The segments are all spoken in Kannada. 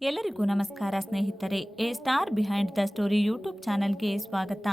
ಎಲ್ಲರಿಗೂ ನಮಸ್ಕಾರ ಸ್ನೇಹಿತರೆ a star behind the story YouTube ಚಾನೆಲ್ಗೆ ಸ್ವಾಗತ.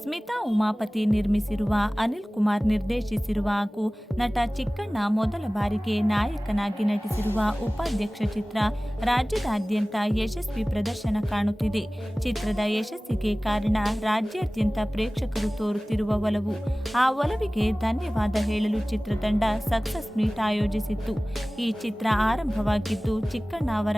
ಸ್ಮಿತಾ ಉಮಾಪತಿ ನಿರ್ಮಿಸಿರುವ ಅನಿಲ್ ಕುಮಾರ್ ನಿರ್ದೇಶಿಸಿರುವ ಹಾಗೂ ನಟ ಚಿಕ್ಕಣ್ಣ ಮೊದಲ ಬಾರಿಗೆ ನಾಯಕನಾಗಿ ನಟಿಸಿರುವ ಉಪಾಧ್ಯಕ್ಷ ಚಿತ್ರ ರಾಜ್ಯದಾದ್ಯಂತ ಯಶಸ್ವಿ ಪ್ರದರ್ಶನ ಕಾಣುತ್ತಿದೆ. ಚಿತ್ರದ ಯಶಸ್ಸಿಗೆ ಕಾರಣ ರಾಜ್ಯಾದ್ಯಂತ ಪ್ರೇಕ್ಷಕರು ತೋರುತ್ತಿರುವ ಒಲವು. ಆ ಒಲವಿಗೆ ಧನ್ಯವಾದ ಹೇಳಲು ಚಿತ್ರತಂಡ ಸಕ್ಸಸ್ ಮೀಟ್ ಆಯೋಜಿಸಿತ್ತು. ಈ ಚಿತ್ರ ಆರಂಭವಾಗಿದ್ದು ಚಿಕ್ಕಣ್ಣ ಅವರ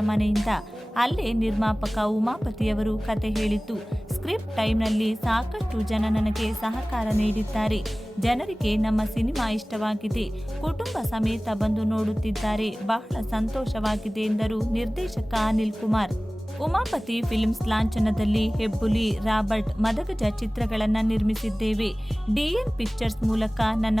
ಮನೆಯಿಂದ. ಅಲ್ಲೇ ನಿರ್ಮಾಪಕ ಉಮಾಪತಿಯವರು ಕತೆ ಹೇಳಿದ್ದು ಸ್ಕ್ರಿಪ್ಟ್ ಟೈಮ್ನಲ್ಲಿ ಸಾಕಷ್ಟು ಜನ ನನಗೆ ಸಹಕಾರ ನೀಡಿದ್ದಾರೆ. ಜನರಿಗೆ ನಮ್ಮ ಸಿನಿಮಾ ಇಷ್ಟವಾಗಿದೆ. ಕುಟುಂಬ ಸಮೇತ ಬಂದು ನೋಡುತ್ತಿದ್ದಾರೆ. ಬಹಳ ಸಂತೋಷವಾಗಿದೆ ಎಂದರು ನಿರ್ದೇಶಕ ಅನಿಲ್ ಕುಮಾರ್. ಉಮಾಪತಿ ಫಿಲ್ಮ್ಸ್ ಲಾಂಛನದಲ್ಲಿ ಹೆಬ್ಬುಲಿ, ರಾಬರ್ಟ್ ಮದಗಜ ಚಿತ್ರಗಳನ್ನು ನಿರ್ಮಿಸಿದ್ದೇವೆ. ಡಿಎನ್ ಪಿಕ್ಚರ್ಸ್ ಮೂಲಕ ನನ್ನ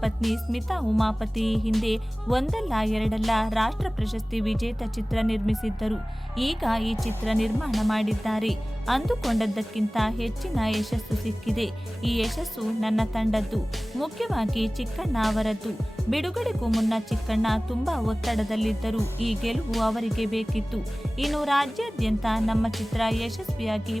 ಪತ್ನಿ ಸ್ಮಿತಾ ಉಮಾಪತಿ ಹಿಂದೆ ಒಂದಲ್ಲ ಎರಡಲ್ಲ ರಾಷ್ಟ್ರ ಪ್ರಶಸ್ತಿ ವಿಜೇತ ಚಿತ್ರ ನಿರ್ಮಿಸಿದ್ದರು. ಈಗ ಈ ಚಿತ್ರ ನಿರ್ಮಾಣ ಮಾಡಿದ್ದಾರೆ. ಅಂದುಕೊಂಡದ್ದಕ್ಕಿಂತ ಹೆಚ್ಚಿನ ಯಶಸ್ಸು ಸಿಕ್ಕಿದೆ. ಈ ಯಶಸ್ಸು ನನ್ನ ತಂಡದ್ದು, ಮುಖ್ಯವಾಗಿ ಚಿಕ್ಕಣ್ಣ ಅವರದ್ದು. ಬಿಡುಗಡೆಗೂ ಮುನ್ನ ಚಿಕ್ಕಣ್ಣ ತುಂಬಾ ಒತ್ತಡದಲ್ಲಿದ್ದರು ಈ ಗೆಲುವು ಅವರಿಗೆ ಬೇಕಿತ್ತು. ಇನ್ನು ರಾಜ್ಯಾದ್ಯಂತ ನಮ್ಮ ಚಿತ್ರ ಯಶಸ್ವಿಯಾಗಿ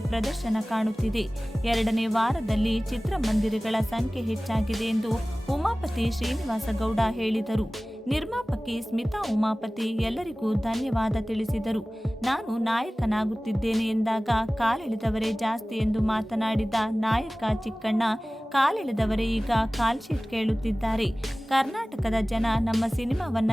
ಪ್ರದರ್ಶನ ಕಾಣುತ್ತಿದೆ. ಎರಡನೇ ವಾರದಲ್ಲಿ ಚಿತ್ರಮಂದಿರಗಳ ಸಂಖ್ಯೆ ಹೆಚ್ಚಾಗಿದೆ ಎಂದು ಉಮಾಪತಿ ಶ್ರೀನಿವಾಸಗೌಡ ಹೇಳಿದರು. ನಿರ್ಮಾಪಕಿ ಸ್ಮಿತಾ ಉಮಾಪತಿ ಎಲ್ಲರಿಗೂ ಧನ್ಯವಾದ ತಿಳಿಸಿದರು. ನಾನು ನಾಯಕನಾಗುತ್ತಿದ್ದೇನೆ ಎಂದಾಗ ಕಾಲೆಳೆದವರೇ ಜಾಸ್ತಿ ಎಂದು ಮಾತನಾಡಿದ ನಾಯಕ ಚಿಕ್ಕಣ್ಣ ಕಾಲೆಳೆದವರೇ ಈಗ ಕಾಲ್ಶೀಟ್ ಕೇಳುತ್ತಿದ್ದಾರೆ. ಕರ್ನಾಟಕದ ಜನ ನಮ್ಮ ಸಿನಿಮಾವನ್ನ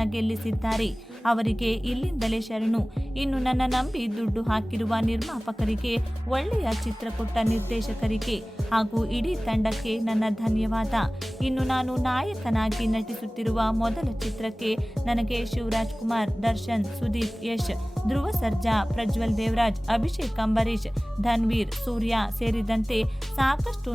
ಗೆಲ್ಲಿಸಿದ್ದಾರೆ. ಅವರಿಗೆ ಇಲ್ಲಿಂದಲೇ ಶರಣು. ಇನ್ನು ನನ್ನ ನಂಬಿ ದುಡ್ಡು ಹಾಕಿರುವ ನಿರ್ಮಾಪಕರಿಗೆ, ಒಳ್ಳೆಯ ಚಿತ್ರ ಕೊಟ್ಟ ನಿರ್ದೇಶಕರಿಗೆ ಹಾಗೂ ಇಡೀ ತಂಡಕ್ಕೆ ನನ್ನ ಧನ್ಯವಾದ. ಇನ್ನು ನಾನು ನಾಯಕನಾಗಿ ನಟಿಸುತ್ತಿರುವ ಮೊದಲ ಚಿತ್ರಕ್ಕೆ ನನಗೆ ಶಿವರಾಜ್ ಕುಮಾರ್, ದರ್ಶನ್, ಸುದೀಪ್, ಯಶ್ ಧ್ರುವ ಸರ್ಜಾ ಪ್ರಜ್ವಲ್ ದೇವರಾಜ್, ಅಭಿಷೇಕ್ ಅಂಬರೀಶ್ ಧನ್ವೀರ್, ಸೂರ್ಯ ಸೇರಿದಂತೆ ಸಾಕಷ್ಟು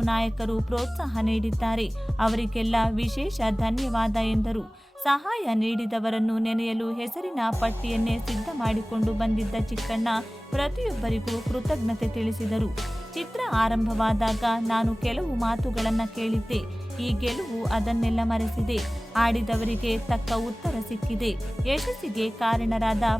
ನಾಯಕರು ಪ್ರೋತ್ಸಾಹ ನೀಡಿದ್ದಾರೆ. ಅವರಿಗೆಲ್ಲ ವಿಶೇಷ ಧನ್ಯವಾದ ಎಂದರು. ಸಹಾಯ ನೀಡಿದವರನ್ನು ನೆನೆಯಲು ಹೆಸರಿನ ಪಟ್ಟಿಯನ್ನೇ ಸಿದ್ಧ ಮಾಡಿಕೊಂಡು ಬಂದಿದ್ದ ಚಿಕ್ಕಣ್ಣ ಪ್ರತಿಯೊಬ್ಬರಿಗೂ ಕೃತಜ್ಞತೆ ತಿಳಿಸಿದರು. ಚಿತ್ರ ಆರಂಭವಾದಾಗ ನಾನು ಕೆಲವು ಮಾತುಗಳನ್ನು ಕೇಳಿದ್ದೆ. ಈ ಗೆಲುವು ಅದನ್ನೆಲ್ಲ ಮರೆಸಿದೆ. ಆಡಿದವರಿಗೆ ತಕ್ಕ ಉತ್ತರ ಸಿಕ್ಕಿದೆ. ಯಶಸ್ಸಿಗೆ ಕಾರಣರಾದ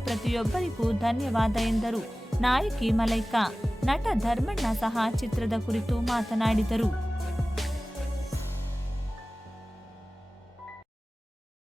ಪ್ರತಿಯೊಬ್ಬರಿಗೂ ಧನ್ಯವಾದ ಎಂದರು. ನಾಯಕಿ ಮಲೈಕಾ, ನಟ ಧರ್ಮಣ್ಣ ಸಹ ಚಿತ್ರದ ಕುರಿತು ಮಾತನಾಡಿದರು.